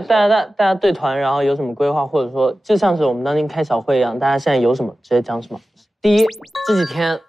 大家大大家对团，然后有什么规划，或者说就像是我们当年开小会一样，大家现在有什么直接讲什么。第一，这几天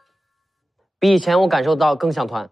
比以前我感受到更想团。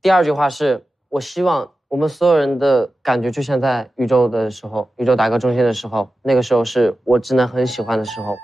第二句话是我希望我们所有人的感觉就像在宇宙的时候，宇宙打歌中心的时候，那个时候是我真的很喜欢的时候。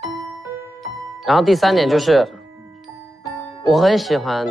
然后第三点就是我很喜欢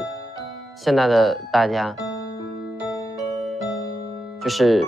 现在的大家，就是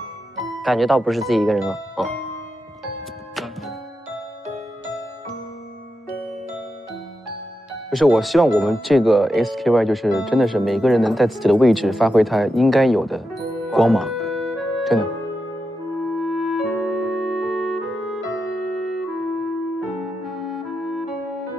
感觉到不是自己一个人了，哦。就是我希望我们这个 SKY 就是真的是每个人能在自己的位置发挥他应该有的光芒，真的。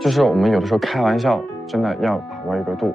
就是我们有的时候开玩笑，真的要把握一个度，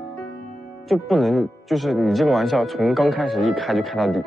就不能就是你这个玩笑从刚开始一开就开到底。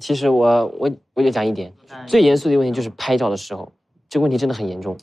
其实我我我就讲一点，最严肃的一个问题就是拍照的时候，这个问题真的很严重。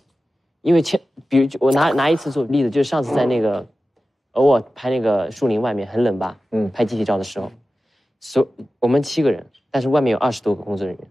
因为前，比如我拿拿一次做例子，就是上次在那个，偶尔拍那个树林外面很冷吧，嗯，拍集体照的时候，所我们七个人，但是外面有二十多个工作人员，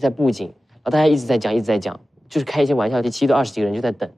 在布景，然后大家一直在讲，一直在讲，就是开一些玩笑，第七都二十几个人就在等，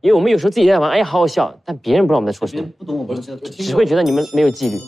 因为我们有时候自己在玩，哎呀好好笑，但别人不知道我们在说什么，不懂我们只会觉得你们没有纪律。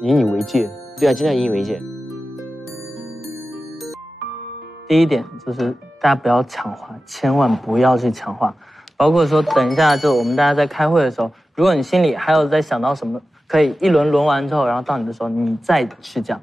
引以为戒，对啊，尽量引以为戒。第一点就是大家不要抢话，千万不要去抢话。包括说，等一下就我们大家在开会的时候，如果你心里还有在想到什么，可以一轮轮完之后，然后到你的时候，你再去讲。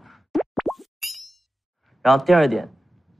然后第二点，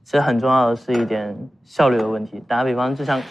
其实很重要的是一点效率的问题。打个比方，就像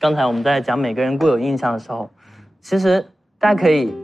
刚才我们在讲每个人固有印象的时候，其实大家可以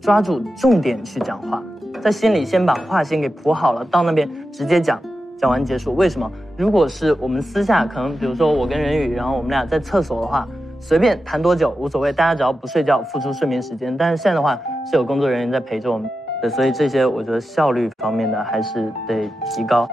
抓住重点去讲话。在心里先把话先给铺好了，到那边直接讲，讲完结束。为什么？如果是我们私下，可能比如说我跟任宇，然后我们俩在厕所的话，随便谈多久无所谓，大家只要不睡觉，付出睡眠时间。但是现在的话，是有工作人员在陪着我们，对，所以这些我觉得效率方面的还是得提高。